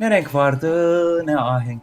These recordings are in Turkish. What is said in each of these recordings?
Ne renk vardı ne ahenk.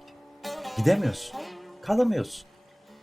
Gidemiyorsun, kalamıyorsun.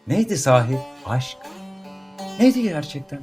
Neydi sahi? Aşk. Neydi gerçekten?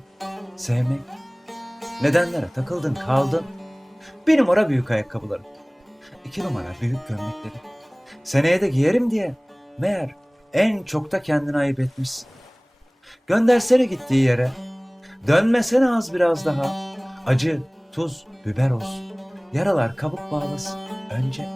Sevmek. Nedenlere takıldın kaldın. Bir numara büyük ayakkabılarım. İki numara büyük gömleklerim. Seneye de giyerim diye. Meğer en çok da kendini ayıp etmişsin. Göndersene gittiği yere. Dönmesene az biraz daha. Acı, tuz, biber olsun. Yaralar kabuk bağlasın. Önce.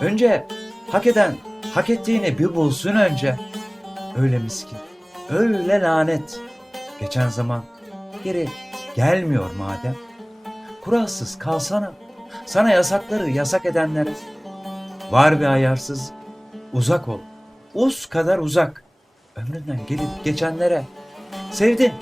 Önce hak eden hak ettiğini bir bulsun önce. Öyle miskin. Öyle lanet. Geçen zaman geri gelmiyor madem. Kuralsız kalsana. Sana yasakları yasak edenlere. Var bir ayarsız. Uzak ol. Uz kadar uzak. Ömründen gelip geçenlere. Sevdin.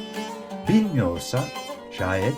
Bilmiyorsa şayet.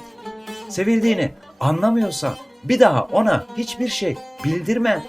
Sevildiğini anlamıyorsa bir daha ona hiçbir şey bildirme.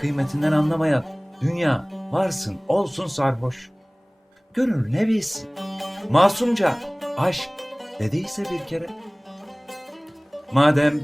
Kıymetinden anlamayan dünya varsın olsun sarhoş. Gönül ne bilsin. Masumca aşk dediyse bir kere. Madem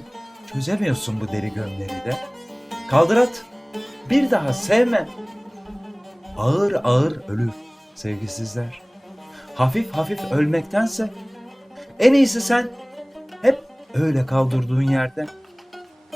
çözemiyorsun bu deli gönleri de kaldır at. Bir daha sevme. Ağır ağır ölür sevgisizler. Hafif hafif ölmektense en iyisi sen hep öyle kaldırdığın yerde.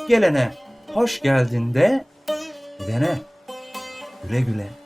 Gelene hoş geldin de gidene güle güle